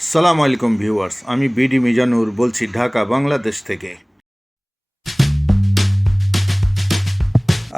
আসসালামু আলাইকুম ভিউয়ার্স, আমি বিডি মিজানুর বলছি ঢাকা, বাংলাদেশ থেকে।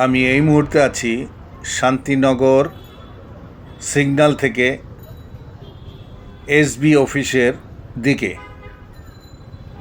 আমি এই মুহূর্তে আছি শান্তিনগর সিগন্যাল থেকে এসবি অফিসের দিকে।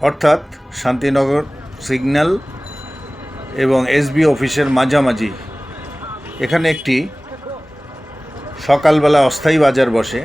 অর্থাৎ শান্তিনগর সিগন্যাল এবং এসবি অফিসের মাঝামাঝি। এখানে একটি সকালবেলা অস্থায়ী বাজার বসে।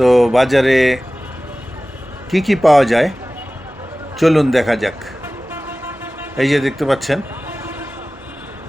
তো বাজারে কি কি পাওয়া যায়? চলুন দেখা যাক। এই যে দেখতে পাচ্ছেন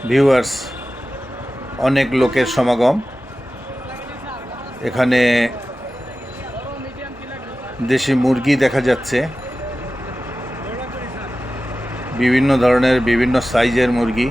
ভিউয়ার্স অনেক লোকের সমাগম। এখানে দেশি মুরগি দেখা যাচ্ছে। বিভিন্ন ধরনের, বিভিন্ন সাইজের মুরগি।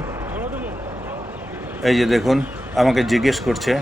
এই যে দেখুন, আমাকে জিজ্ঞেস করছে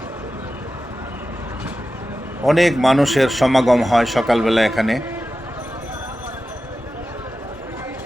অনেক মানুষের সমাগম হয় সকালবেলা এখানে।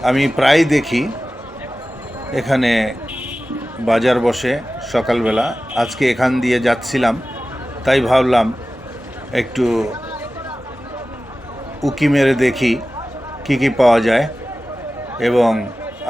আমি প্রায় দেখি এখানে বাজার বসে সকালবেলা। আজকে এখান দিয়ে যাচ্ছিলাম, তাই ভাবলাম একটু উকি মেরে দেখি কি কি পাওয়া যায় এবং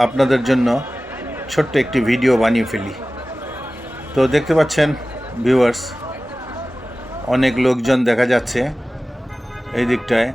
আপনাদের জন্য ছোট্ট একটি ভিডিও বানিয়ে ফেলি। তো দেখতে পাচ্ছেন ভিউয়ার্স অনেক লোকজন দেখা যাচ্ছে এই দিকটায়।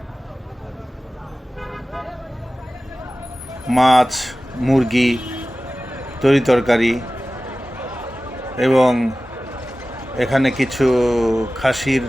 মাছ, মুরগি, তরি তরকারি এবং এখানে কিছু খাসির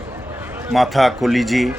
মাথা, কলিজি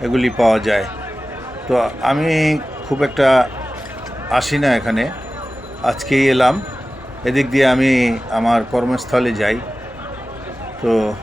এগুলি পাওয়া যায়। তো আমি খুব একটা আসি না এখানে। আজকেই এলাম। এদিক দিয়ে আমি আমার কর্মস্থলে যাই। তো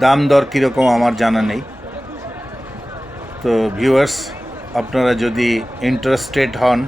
দাম দর কীরকম আমার জানা নেই। তো ভিউয়ার্স আপনারা যদি ইন্টারেস্টেড হন,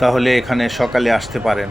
তাহলে এখানে সকালে আসতে পারেন।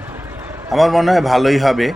আমার মনে হয় ভালোই হবে।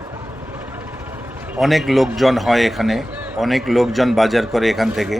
অনেক লোকজন হয় এখানে, অনেক লোকজন বাজার করে এখান থেকে।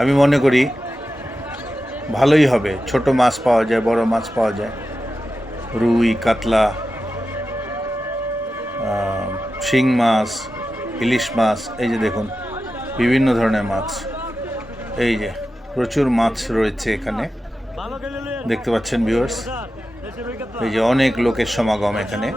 আমি মনে করি ভালোই হবে। ছোট মাছ পাওয়া যায়, বড় মাছ পাওয়া যায়। রুই, কাতলা শিং মাছ ইলিশ মাছ, এই যে দেখুন, বিভিন্ন ধরনের মাছ, এই যে প্রচুর মাছ রয়েছে এখানে। দেখতে পাচ্ছেন ভিউয়ার্স এই যে অনেক লোকের সমাগম এখানে।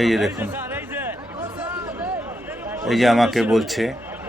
এই যে দেখুন, এই যে আমাকে বলছে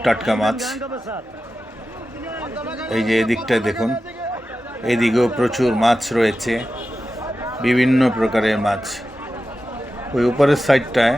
টাটকা মাছ। এই যে এদিকটায় দেখুন, এদিকেও প্রচুর মাছ রয়েছে, বিভিন্ন প্রকারের মাছ। ওই উপরের সাইডটায়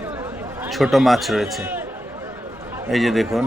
ছোট মাছ রয়েছে। এই যে দেখুন,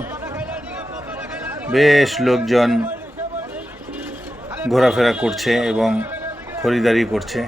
বেশ লোকজন ঘোরাফেরা করছে এবং খরিদারি করছে।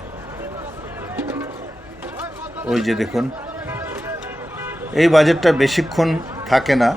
ওই যে দেখুন, এই বাজারটা বেশিক্ষণ থাকে না,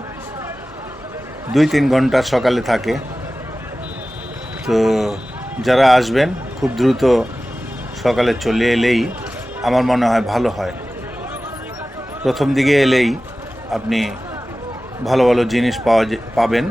দুই তিন ঘণ্টা সকালে থাকে। তো যারা আসবেন, খুব দ্রুত সকালে চলে এলেই আমার মনে হয় ভালো হয়। প্রথম দিকে এলেই আপনি ভালো ভালো জিনিস পাওয়া পাবেন।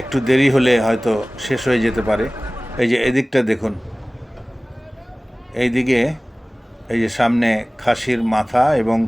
একটু দেরি হলে হয়তো শেষ হয়ে যেতে পারে। এই যে এদিকটা দেখুন। এইদিকে এই যে সামনে খাসির মাথা এবং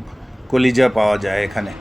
কলিজা পাওয়া যায় এখানে।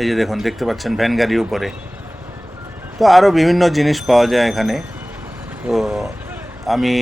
এই যে দেখুন, দেখতে পাচ্ছেন ভ্যান গাড়ির উপরে। তো আরও বিভিন্ন জিনিস পাওয়া যায় এখানে। তো আমি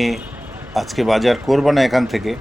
আজকে বাজার করব না এখান থেকে।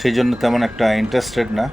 সেই জন্য তেমন একটা ইন্টারেস্টেড না।